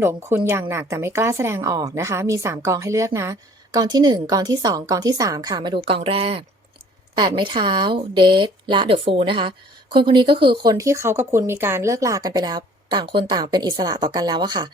หลงคุณอย่างหนักแต่ไม่กล้าแสดงออกนะคะ มี 3 กองให้เลือกนะ กองที่ 1 กองที่ 2 กองที่ 3 ค่ะ มาดูกองแรก 8 ไม้เท้า เดท และเดอะฟูนะคะ คนคนนี้ก็คือคนที่เขากับคุณมีการเลิกลากันไปแล้ว ต่างคนต่างเป็นอิสระต่อกันแล้วอะค่ะ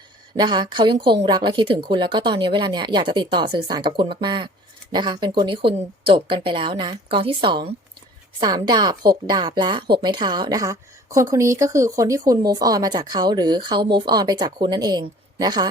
นะคะเขายังคงรักและคิดถึงคุณแล้วก็ตอนนี้เวลาเนี้ยอยากจะติดต่อสื่อสารกับคุณมากๆนะคะ เป็นคนที่คุณจบกันไปแล้วนะ กองที่ 2 3 ดาบ 6 ดาบและ 6 ไม้เท้านะคะ คนคนนี้ก็คือคนที่คุณ move on มาจากเขาหรือเขา move on ไปจากคุณนั่นเองนะคะ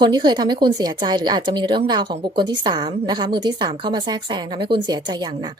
คนที่เคยทำให้คุณเสียใจ หรืออาจจะมีเรื่องราวของบุคคลที่3นะคะมือที่ 3 เข้ามาแทรกแซงทำให้คุณเสียใจอย่างหนัก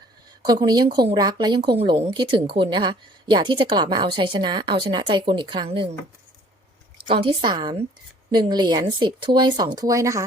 คนคนนี้ยังคงรักและยังคงหลงคิดถึงคุณนะคะ อยากที่จะกลับมาเอาชัยชนะ เอาชนะใจคุณอีกครั้งหนึ่งกองที่สามหนึ่งเหรียญสิบถ้วยสองถ้วยนะคะ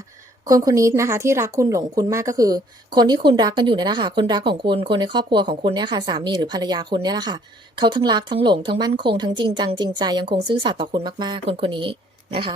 คนคนนี้นะคะ ที่รักคุณหลงคุณมากก็คือ คนที่คุณรักกันอยู่เนี่ยนะคะ คนรักของคุณคนในครอบครัวของคุณเนี่ยค่ะ สามีหรือภรรยาคุณเนี่ยแหละค่ะเขาทั้งรักทั้งหลงทั้งมั่นคงทั้งจริงจังจริงใจยังคงซื่อสัตย์ต่อคุณมากๆ คนคนนี้นะคะ